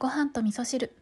ご飯と味噌汁。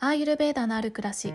アーユルベーダのある暮らし。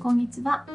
こんにちは、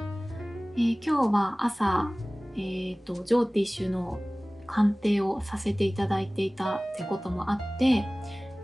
えー今日は朝、えー、とジョーティッシュの鑑定をさせていただいていたってこともあって、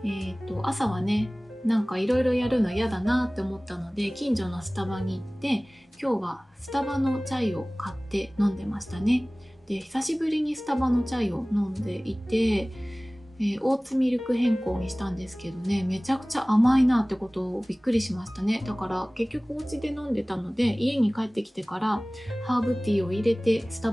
えー、と朝はねなんかいろいろやるの嫌だなって思ったので近所のスタバに行って今日はスタバのチャイを買って飲んでましたね。で久しぶりにスタバのチャイを飲んでいて、えーオーツミルク変更にしたんですけどねめちゃくちゃ甘いなってことをびっくりしましたね。だから結局お家で飲んでたので家に帰ってきてからハーブティーを入れてスタ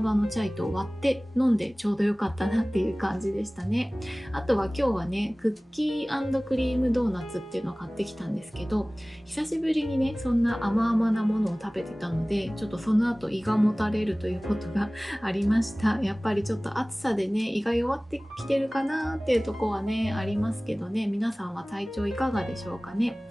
バのチャイと割って飲んでちょうどよかったなっていう感じでしたね。あとは今日はねクッキークリームドーナツっていうのを買ってきたんですけど久しぶりにねそんな甘々なものを食べてたのでちょっとその後胃がもたれるということがありました。やっぱりちょっと暑さでね胃が弱ってきてるかなっていうとこはねありますけどね。皆さんは体調いかがでしょうかね。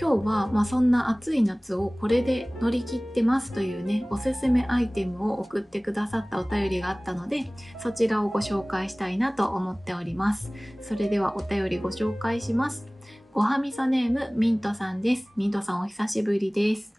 今日は、まあ、そんな暑い夏をこれで乗り切ってますというねおすすめアイテムを送ってくださったお便りがあったのでそちらをご紹介したいなと思っております。それではお便りご紹介します。ごはみそネームミントさんです。ミントさんお久しぶりです。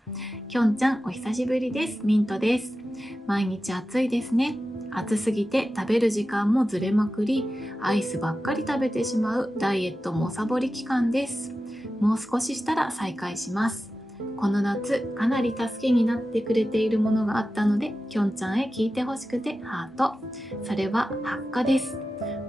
きょんちゃんお久しぶりです。ミントです。毎日暑いですね。暑すぎて食べる時間もずれまくりアイスばっかり食べてしまうダイエットもおサボり期間です。もう少ししたら再開します。この夏かなり助けになってくれているものがあったのできょんちゃんへ聞いてほしくてハート。それは発火です。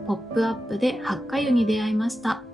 ポップアップで発火湯に出会いました。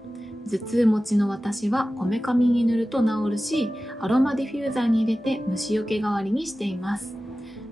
頭痛持ちの私はこめかみに塗ると治るしアロマディフューザーに入れて虫除け代わりにしています。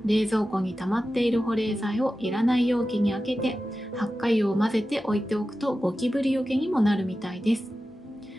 冷蔵庫に溜まっている保冷剤をいらない容器に開けて発火油を混ぜて置いておくとゴキブリよけにもなるみたいです。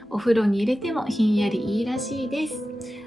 お風呂に入れてもひんやりいいらしいです。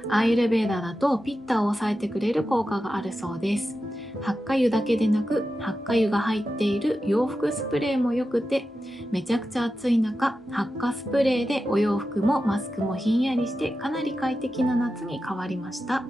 アーユルベーダだとピッタを抑えてくれる効果があるそうです。発火油だけでなく発火油が入っている洋服スプレーも良くてめちゃくちゃ暑い中発火スプレーでお洋服もマスクもひんやりしてかなり快適な夏に変わりました。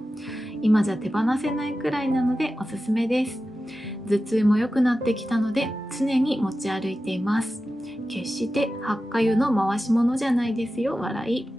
今じゃ手放せないくらいなのでおすすめです。頭痛も良くなってきたので常に持ち歩いています。決して発火油の回し物じゃないですよ。笑い。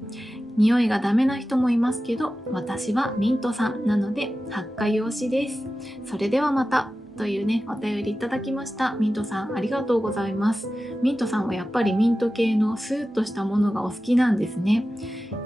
匂いがダメな人もいますけど私はミントさんなので発火用紙です。それではまた。というねお便りいただきました。ミントさんありがとうございます。ミントさんはやっぱりミント系のスーッとしたものがお好きなんですね。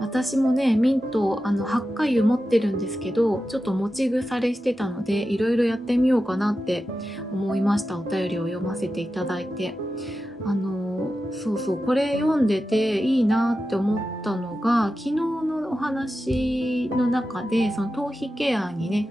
私もねミントあの発火油持ってるんですけどちょっと持ち腐れしてたのでいろいろやってみようかなって思いました。お便りを読ませていただいて。あのそうそうこれ読んでていいなって思ったのが昨日のお話の中でその頭皮ケアにね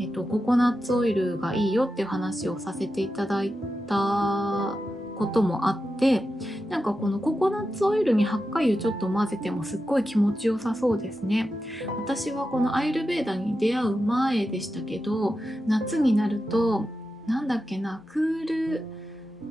えっと、ココナッツオイルがいいよっていう話をさせていただいたこともあってなんかこのココナッツオイルに発火油ちょっと混ぜてもすっごい気持ちよさそうですね。私はこのアイルベーダに出会う前でしたけど夏になるとなんだっけなクール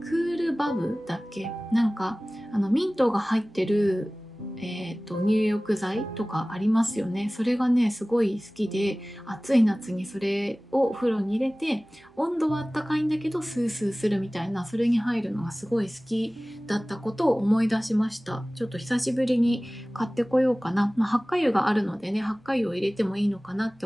クールバブだっけ？なんかあのミントが入ってるえーと、入浴剤とかありますよね。それがねすごい好きで暑い夏にそれをお風呂に入れて温度はあったかいんだけどスースーするみたいなそれに入るのがすごい好きだったことを思い出しました。ちょっと久しぶりに買ってこようかな、まあ、発火油があるのでね発火油を入れてもいいのかなって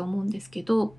思うんですけど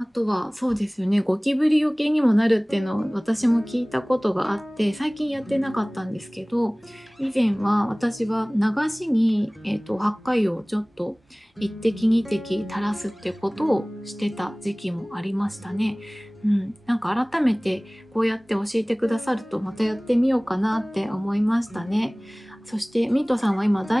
あとはそうですよねゴキブリよけにもなるっていうのを私も聞いたことがあって最近やってなかったんですけど以前は私は流しに、えーと、発火油をちょっと1滴2滴垂らすってことをしてた時期もありましたね。うん、なんか改めてこうやって教えてくださるとまたやってみようかなって思いましたね。そしてミントさんは今ダ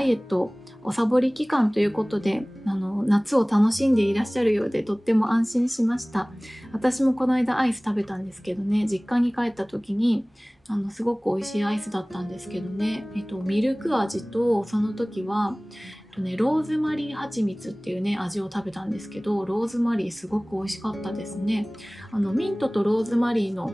イエットおサボり期間ということであの夏を楽しんでいらっしゃるようでとっても安心しました。私もこの間アイス食べたんですけどね実家に帰った時にあのすごく美味しいアイスだったんですけどね、えっと、ミルク味とその時はえっとね、ローズマリー蜂蜜っていうね味を食べたんですけどローズマリーすごく美味しかったですね。あのミントとローズマリーの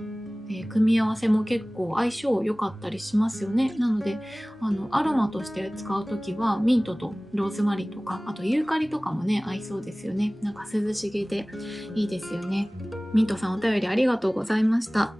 えー、組み合わせも結構相性良かったりしますよね。なので、あの、アロマとして使うときは、ミントとローズマリーとか、あとユーカリとかもね、合いそうですよね。なんか涼しげでいいですよね。ミントさんお便りありがとうございました。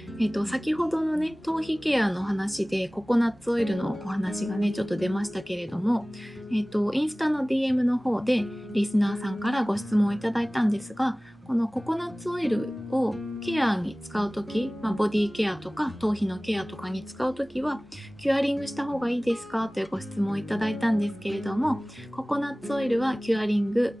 えっ、と、先ほどのね、頭皮ケアの話でココナッツオイルのお話がね、ちょっと出ましたけれども、えっ、と、インスタの DM の方でリスナーさんからご質問をいただいたんですが、このココナッツオイルをケアに使う時、まあ、ボディケアとか頭皮のケアとかに使う時はキュアリングした方がいいですかというご質問をいただいたんですけれどもココナッツオイルはキュアリング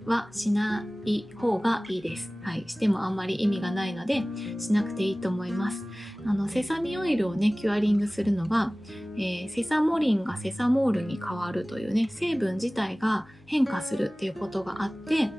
はしない方がいいです。はい、してもあんまり意味がないのでしなくていいと思います。あのセサミオイルをねキュアリングするのは、えー、セサモリンがセサモールに変わるというね成分自体が変化するっていうことがあって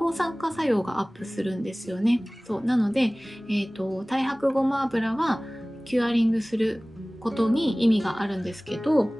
抗酸化作用がアップするんですよね。そうなので、えーと、太白ごま油はキュアリングすることに意味があるんですけど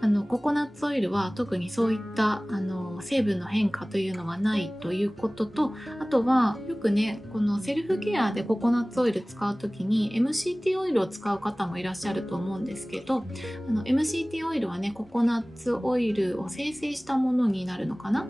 あのココナッツオイルは特にそういったあの成分の変化というのはないということとあとはよくねこのセルフケアでココナッツオイル使う時に MCT オイルを使う方もいらっしゃると思うんですけどあの MCT オイルはねココナッツオイルを生成したものになるのかな？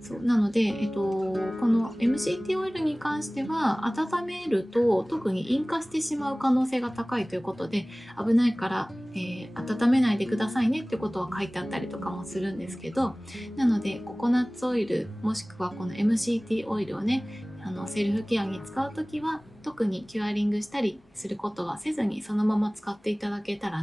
そうなので、えっと、この MCT オイルに関しては温めると特に引火してしまう可能性が高いということで危ないから、えー、温めないでくださいねってことは書いてあったりとかもするんですけどなのでココナッツオイルもしくはこの MCT オイルをねあのセルフケアに使う時は特にキュアリングしたりすることはせずにそのまま使っていただけたら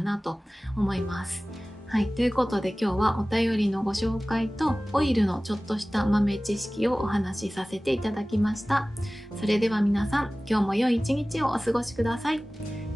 なと思います。はい、ということで今日はお便りのご紹介とオイルのちょっとした豆知識をお話しさせていただきました。それでは皆さん、今日も良い一日をお過ごしください。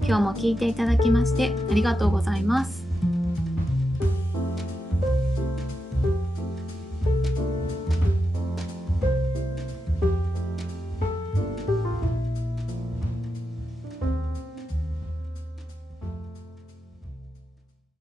今日も聞いていただきましてありがとうございます。